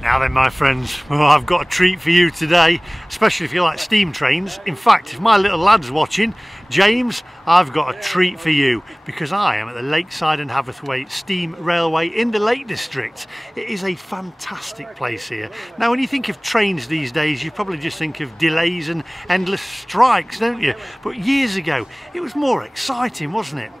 Now then my friends, well, I've got a treat for you today, especially if you like steam trains. In fact, if my little lad's watching, James, I've got a treat for you because I am at the Lakeside and Haverthwaite Steam Railway in the Lake District. It is a fantastic place here. Now when you think of trains these days, you probably just think of delays and endless strikes, don't you? But years ago, it was more exciting, wasn't it?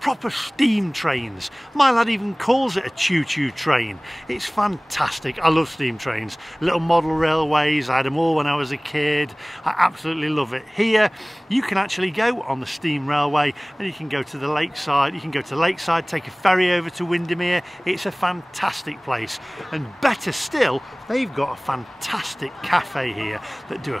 Proper steam trains. My lad even calls it a choo-choo train. It's fantastic. I love steam trains. Little model railways, I had them all when I was a kid. I absolutely love it. Here, you can actually go on the steam railway and you can go to the lakeside you can go to lakeside take a ferry over to Windermere. It's a fantastic place. And better still they've got a fantastic cafe here that do a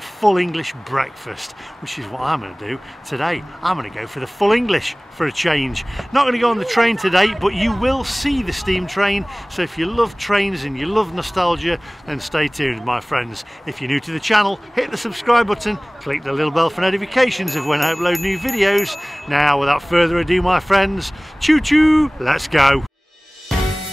full English breakfast which is what I'm going to do today. I'm going to go for the full English for a change. Not going to go on the train today but you will see the steam train. So if you love trains and you love nostalgia then stay tuned my friends. If you're new to the channel hit the subscribe button click the little bell for notifications of when I upload new videos videos. Now, without further ado, my friends, choo choo, let's go.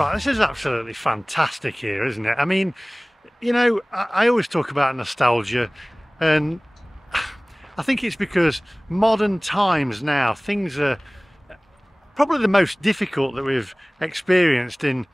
Right, this is absolutely fantastic here, isn't it? I mean, you know, I, I always talk about nostalgia and I think it's because modern times now, things are probably the most difficult that we've experienced in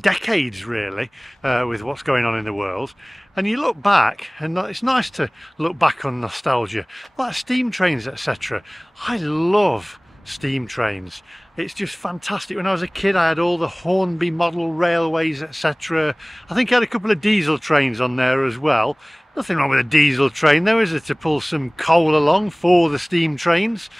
decades really uh, with what's going on in the world and you look back and it's nice to look back on nostalgia like steam trains etc I love steam trains. It's just fantastic. When I was a kid, I had all the Hornby model railways, etc. I think I had a couple of diesel trains on there as well. Nothing wrong with a diesel train though, is it, to pull some coal along for the steam trains?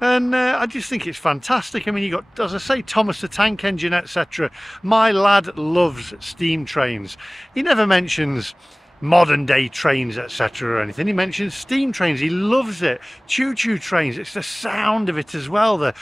And uh, I just think it's fantastic. I mean, you got, as I say, Thomas the Tank Engine, etc. My lad loves steam trains. He never mentions modern day trains etc or anything he mentions steam trains he loves it choo-choo trains it's the sound of it as well the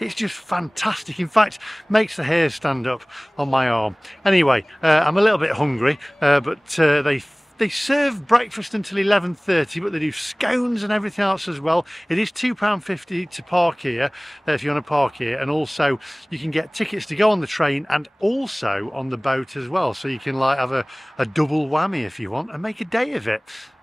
it's just fantastic. In fact makes the hair stand up on my arm. Anyway uh, i'm a little bit hungry uh, but uh, they they serve breakfast until 11.30, but they do scones and everything else as well. It is £2.50 to park here, uh, if you want to park here. And also you can get tickets to go on the train and also on the boat as well. So you can like have a, a double whammy if you want and make a day of it.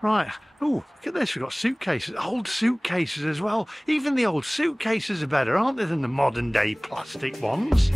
Right. Oh, look at this. We've got suitcases, old suitcases as well. Even the old suitcases are better, aren't they, than the modern day plastic ones?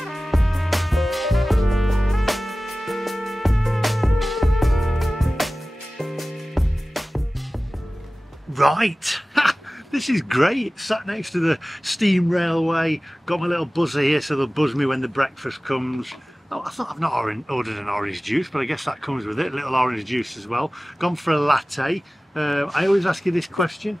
This is great. Sat next to the steam railway, got my little buzzer here so they'll buzz me when the breakfast comes. Oh, I thought I've not ordered an orange juice, but I guess that comes with it. A little orange juice as well. Gone for a latte. Uh, I always ask you this question.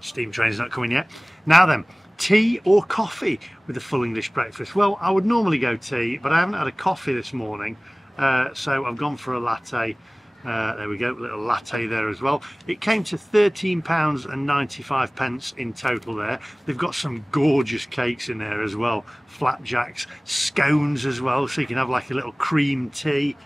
Steam train's not coming yet. Now then, tea or coffee with a full English breakfast? Well, I would normally go tea, but I haven't had a coffee this morning. Uh, so I've gone for a latte uh, there we go, little latte there as well. It came to £13 and 95 pence in total there. They've got some gorgeous cakes in there as well. Flapjacks, scones as well, so you can have like a little cream tea.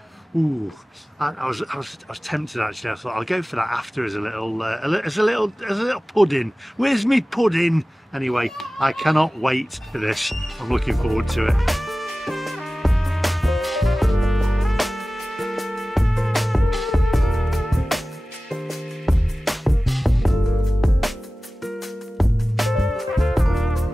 Ooh, I, I, was, I was I was tempted actually. I thought I'll go for that after as a little uh, as a little as a little pudding. Where's me pudding? Anyway, I cannot wait for this. I'm looking forward to it.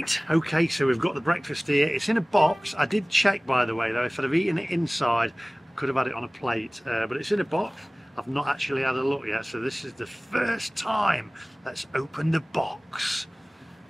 Right, okay, so we've got the breakfast here. It's in a box. I did check, by the way, though, if I'd have eaten it inside, I could have had it on a plate. Uh, but it's in a box. I've not actually had a look yet, so this is the first time. Let's open the box.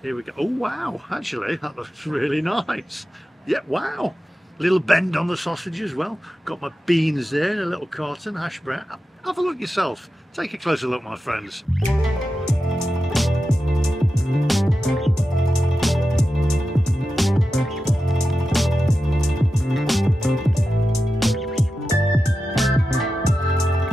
Here we go. Oh, wow, actually, that looks really nice. Yeah, wow. Little bend on the sausage as well. Got my beans there in a little carton, hash brown. Have a look yourself. Take a closer look, my friends.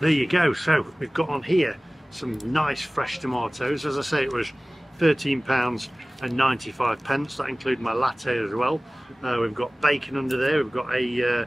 There you go. So we've got on here some nice fresh tomatoes. As I say, it was 13 pounds and 95 pence. That includes my latte as well. Uh, we've got bacon under there. We've got a, uh,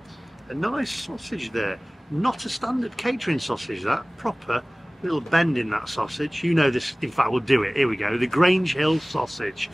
a nice sausage there. Not a standard catering sausage, that. Proper little bend in that sausage. You know this, in fact, we'll do it. Here we go. The Grange Hill sausage.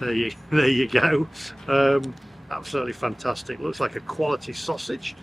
There you, there you go. Um, absolutely fantastic looks like a quality sausage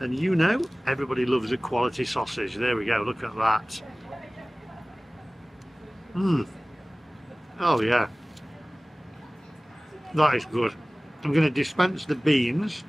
and you know everybody loves a quality sausage. There we go look at that. Mmm. oh yeah. That is good. I'm going to dispense the beans.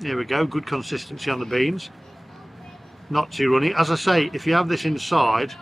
There we go good consistency on the beans. Not too runny. As I say if you have this inside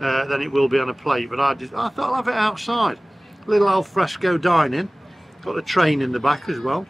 uh, then it will be on a plate but I, did, I thought I'll have it outside. Little alfresco dining. Got the train in the back as well.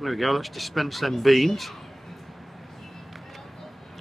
There we go, let's dispense them beans.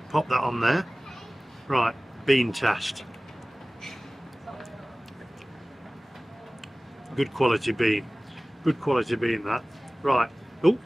Pop that on there. Right, bean test. Good quality bean. Good quality bean that. Right, oh,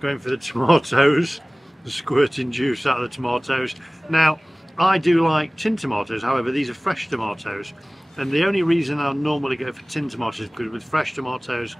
going for the tomatoes. Squirting juice out of the tomatoes. Now, I do like tin tomatoes, however, these are fresh tomatoes. And the only reason I normally go for tin tomatoes is because with fresh tomatoes,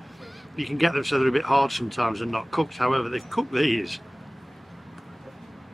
you can get them so they're a bit hard sometimes and not cooked. However, they've cooked these.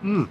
Mmm.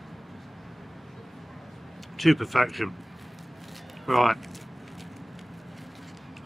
To perfection. Right.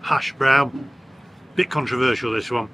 Hash brown. Bit controversial this one.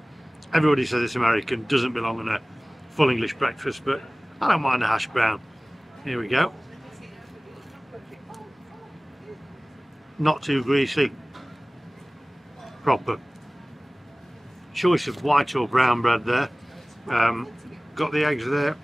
Everybody says it's American, doesn't belong on a full English breakfast, but I don't mind a hash brown. Here we go. Not too greasy. Proper choice of white or brown bread there. Um, got the eggs there.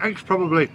Eggs probably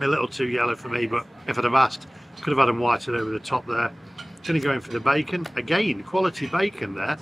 a little too yellow for me, but if I'd have asked, could have had them whited over the top there. It's only going for the bacon. Again, quality bacon there,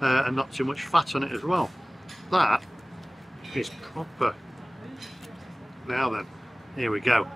uh, and not too much fat on it as well. That is proper. Now then, here we go.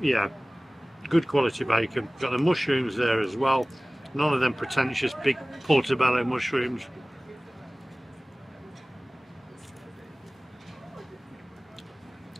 Yeah, good quality bacon. Got the mushrooms there as well. None of them pretentious big portobello mushrooms.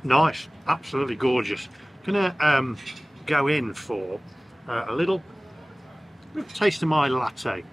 Nice, absolutely gorgeous. Gonna um, go in for uh, a little, taste of my latte.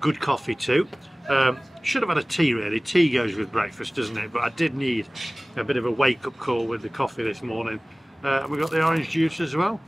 Good coffee too. Um, Should have had a tea really. Tea goes with breakfast, doesn't it? But I did need a bit of a wake-up call with the coffee this morning. Uh, we got the orange juice as well.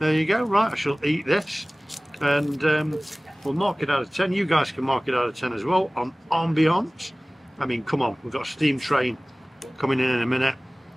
There you go. Right, I shall eat this, and um, we'll mark it out of 10. You guys can mark it out of 10 as well on ambiance. I mean, come on, we've got a steam train coming in in a minute.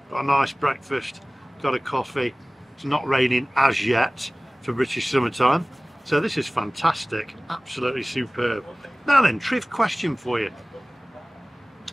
Got a nice breakfast, got a coffee. It's not raining as yet for British summertime. So this is fantastic, absolutely superb. Now then, Triff question for you.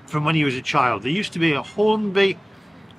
From when you was a child, there used to be a Hornby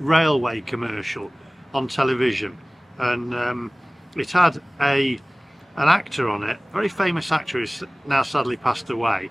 railway commercial on television and um, it had a an actor on it, very famous actor who's now sadly passed away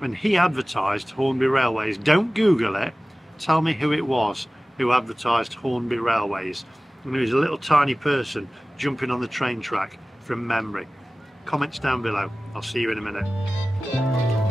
and he advertised Hornby Railways. Don't Google it, tell me who it was who advertised Hornby Railways. And he was a little tiny person jumping on the train track from memory. Comments down below. I'll see you in a minute.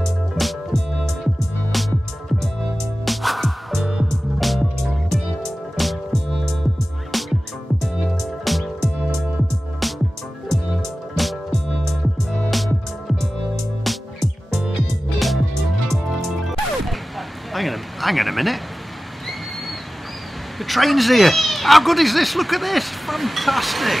Is this? Look at this. Fantastic.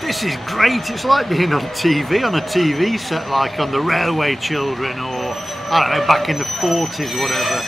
This is great. It's like being on TV, on a TV set, like on the Railway Children or, I don't know, back in the 40s or whatever.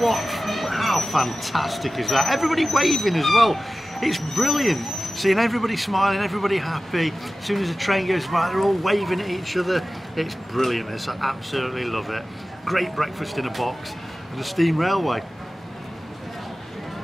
What, how fantastic is that? Everybody waving as well. It's brilliant. Seeing everybody smiling, everybody happy. As soon as the train goes by, they're all waving at each other. It's brilliant. This. I absolutely love it. Great breakfast in a box and a steam railway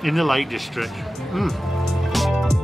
in the Lake District. Mm.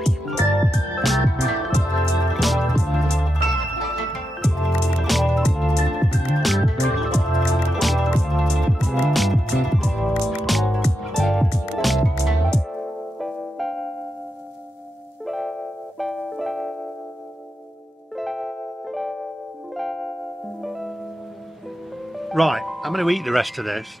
Going to eat the rest of this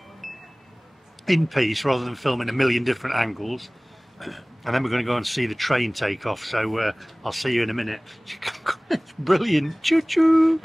in peace rather than filming a million different angles. And then we're going to go and see the train take off. So uh, I'll see you in a minute. brilliant. Choo choo.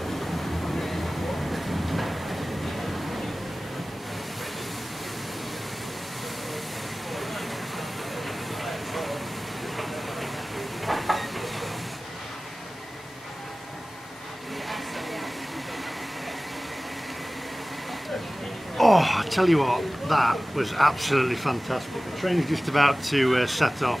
Oh, I tell you what, that was absolutely fantastic. The train is just about to uh, set off.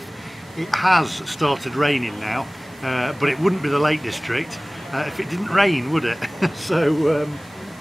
It has started raining now, uh, but it wouldn't be the Lake District uh, if it didn't rain, would it? so, um,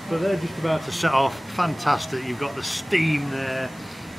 but they're just about to set off. Fantastic. You've got the steam there.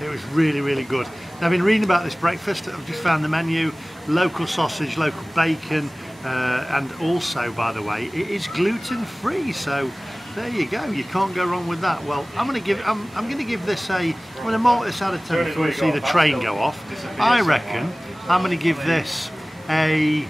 It was really, really good. Now, I've been reading about this breakfast. I've just found the menu. Local sausage, local bacon, uh, and also, by the way, it is gluten-free. So there you go. You can't go wrong with that. Well, I'm going to give I'm, I'm going to give this a I'm going to mark this out of ten before we see the train go off. I reckon I'm going to give this a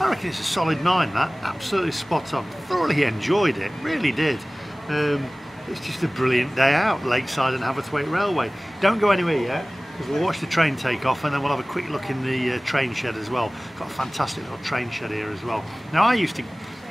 I reckon it's a solid nine. That absolutely spot on. Thoroughly enjoyed it. Really did. Um, it's just a brilliant day out, Lakeside and Haverthwaite Railway. Don't go anywhere yet because we'll watch the train take off and then we'll have a quick look in the uh, train shed as well. Got a fantastic little train shed here as well. Now I used to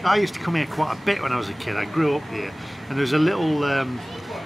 I used to come here quite a bit when I was a kid. I grew up here and there's a little um,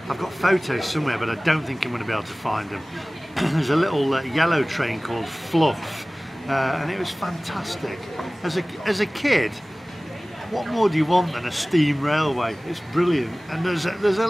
I've got photos somewhere but I don't think I'm going to be able to find them. there's a little uh, yellow train called Fluff uh, and it was fantastic. As a, as a kid what more do you want than a steam railway? It's brilliant. And there's a, there's a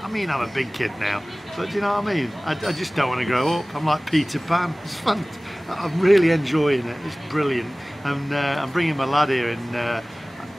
I mean, I'm a big kid now, but do you know what I mean? I, I just don't want to grow up. I'm like Peter Pan. It's fun. I'm really enjoying it. It's brilliant. And uh, I'm bringing my lad here, and uh,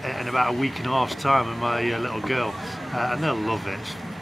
in about a week and a half's time with my uh, little girl, uh, and they'll love it.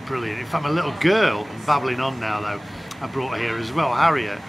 Brilliant. In fact, my little girl, I'm babbling on now though, I brought her here as well, Harriet,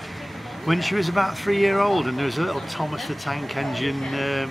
when she was about three year old, and there was a little Thomas the Tank Engine, um,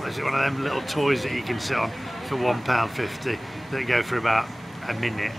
what is it, one of them little toys that you can sit on for £1.50 that go for about a minute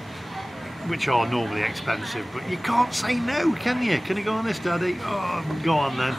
which are normally expensive, but you can't say no, can you? Can you go on this, Daddy? Oh, go on then.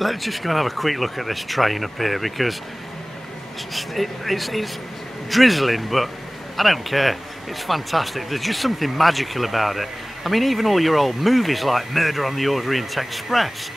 Let's just go and have a quick look at this train up here because it's, it, it's, it's drizzling, but I don't care. It's fantastic. There's just something magical about it. I mean, even all your old movies like Murder on the Orient Express,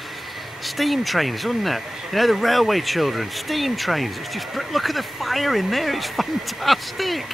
steam trains, wasn't it? You know, the railway children, steam trains. It's just, look at the fire in there. It's fantastic.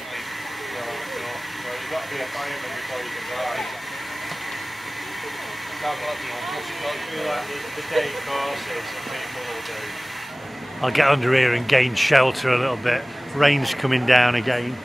I'll get under here and gain shelter a little bit. Rain's coming down again.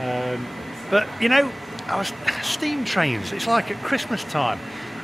Um, but you know, I was steam trains. It's like at Christmas time.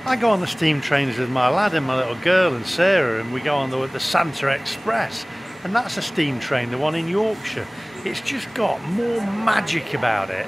I go on the steam trains with my lad and my little girl and Sarah, and we go on the, the Santa Express, and that's a steam train, the one in Yorkshire. It's just got more magic about it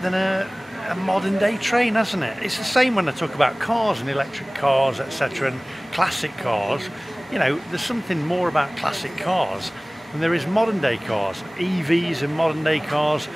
than a, a modern day train, hasn't it? It's the same when I talk about cars and electric cars, etc., and classic cars. You know, there's something more about classic cars than there is modern day cars. EVs and modern day cars,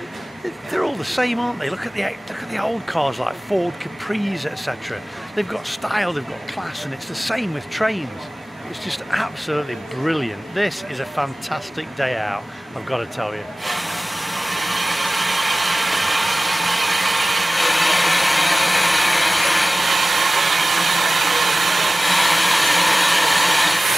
they're all the same, aren't they? Look at the look at the old cars like Ford Capris, etc. They've got style, they've got class, and it's the same with trains. It's just absolutely brilliant. This is a fantastic day out, I've got to tell you.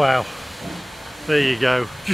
Wow, there you go.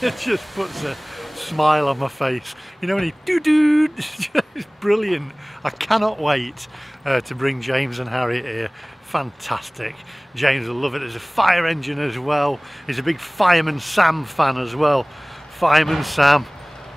it just puts a smile on my face. You know when he doo doo, it's brilliant. I cannot wait uh, to bring James and Harriet here. Fantastic. James will love it. There's a fire engine as well. He's a big Fireman Sam fan as well. Fireman Sam.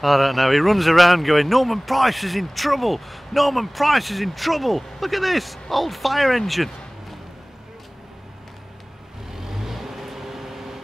I don't know. He runs around going, Norman Price is in trouble. Norman Price is in trouble. Look at this old fire engine.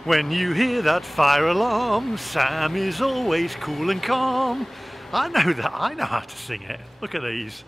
When you hear that fire alarm, Sam is always cool and calm. I know that, I know how to sing it. Look at these.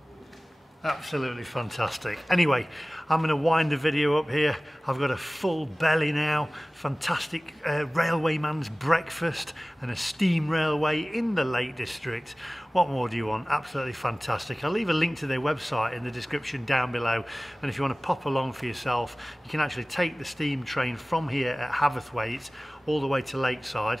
Absolutely fantastic. Anyway, I'm going to wind the video up here. I've got a full belly now. Fantastic uh, railwayman's breakfast and a steam railway in the Lake District. What more do you want? Absolutely fantastic. I'll leave a link to their website in the description down below. And if you want to pop along for yourself, you can actually take the steam train from here at Haverthwaite all the way to Lakeside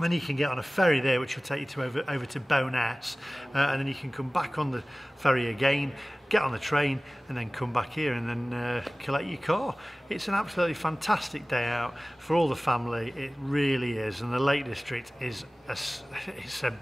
then you can get on a ferry there which will take you to over, over to Bowness uh, and then you can come back on the ferry again get on the train and then come back here and then uh, collect your car. It's an absolutely fantastic day out for all the family. It really is and the Lake District is a, it's a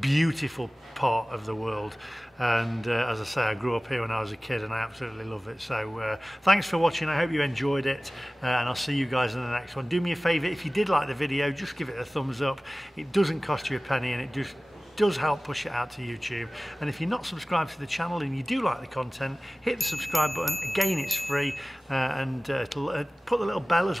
beautiful part of the world. And uh, as I say I grew up here when I was a kid and I absolutely love it. So uh, thanks for watching. I hope you enjoyed it. Uh, and I'll see you guys in the next one. Do me a favor. If you did like the video just give it a thumbs up. It doesn't cost you a penny and it just does help push it out to YouTube. And if you're not subscribed to the channel and you do like the content hit the subscribe button. Again it's free. Uh, and uh, it'll uh, put the little bell as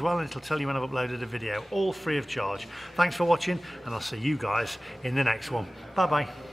well and it'll tell you when I've uploaded a video. All free of charge. Thanks for watching and I'll see you guys in the next one. Bye bye